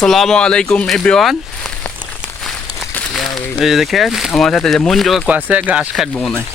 সালামু আলাইকুম এভরিওয়ান। এই যে দেখেন আমার সাথে যে মঞ্জু কাকু আছে ঘাস কাটবো মনে হয়।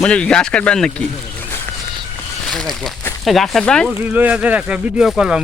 মঞ্জু ঘাস কাটবেন নাকি? ঘাস কাটবেন? লই আদের একটা ভিডিও করলাম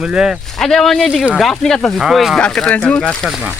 আরে আমার এদিকে গাছ নিয়ে কাটতেছি কই গাছ কাটতে আনছু গাছ কাটবা।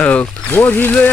ও। লই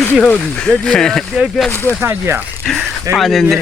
ভিডিও দি। এই পেজ গো নে।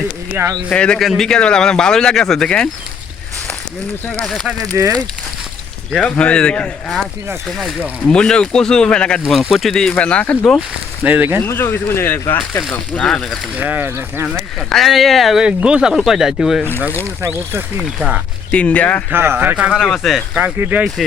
এই দেখেন বিকেলবেলা মানে ভালোই লাগছে দেখেন। ইন্দুসা গাছে সাইডে দে হ্যাঁ, এই দেখেন। মঞ্জু কচু ফেনা কাটবো কচু দিয়ে ফেনা কাটবো এই দেখেন হ্যাঁ কয় যায় গরু ছাগল তো তিনটা তিন দিয়া হ্যাঁ আরেকটা খারাপ আছে কালকে দিয়েছে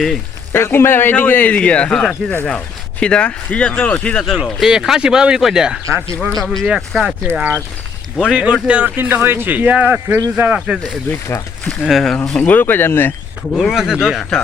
এ কুমে এদিকে এদিকে সিধা সিধা যাও সিধা সিধা চলো সিধা চলো এ খাসি বরাবরই কয় দেয়া একটা আছে আর বড়ি করতে আরও তিনটা হয়েছে ইয়া খেলুদার আছে দুইটা গরু কয় যান না গরু আছে দশটা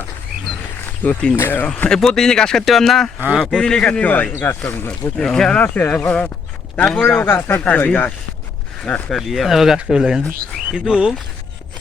এই প্রতিদিন ঘাস কাটতে পারলাম না? হ্যাঁ, কাটতে হয়। গাছ কাটতে হয়। প্রতিদিন খেয়াল আছে, তারপরেও গাছ কাটি, গাছ গাছ কাটিয়ে। গাছ করে লাগে না। কিন্তু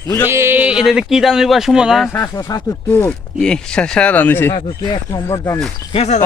মুজো এ এটা যে কি দাম নিবা শুনো না? সারা দাম।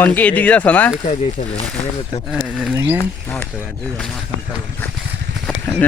অনকে এদিকে যাচ্ছে।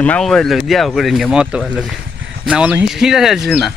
মা মোবাইল দিয়া করে নিয়ে মত ভালো না মনে হিসা যাচ্ছে না।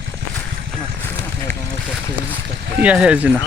হিসা যাচ্ছে না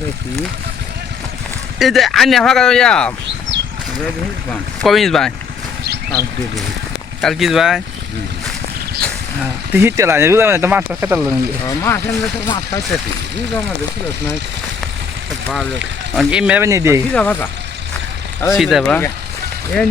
খাইছি, এই যে আনি ফাঁকা ইয়া রেডি হিসবাম, কবিস ভাই আর দিয়ে দিবি। কাল কিস ভাই হিটতে লাগে বুঝলাম না তো মাছ কাটাল মাছ মাছ খাইতেছি, বুঝলাম। ভালো। এই মেরে নিয়ে দিই সিধা বা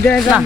দিয়ে না,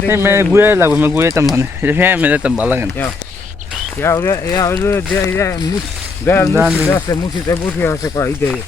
দিয়ে গুয়ে লাগবে মে তাম মানে এটা তাম ভালো লাগে er er er er borti her.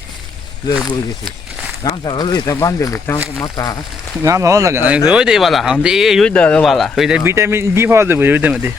Ganska roligt, det er bandelig, det er mata. গান ভালো লাগে না ওই দেই বালা এই ওই বালা ওই ভিটামিন ডি পাওয়া যাবে ওইটার মধ্যে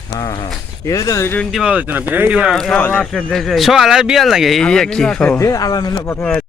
এটা তো ভিটামিন ডি পাওয়া যেত না এই, ভিটামিন ডি ja, পাওয়া ja, যায় varför det, det, সো আলার বিয়ার লাগে এই আর কি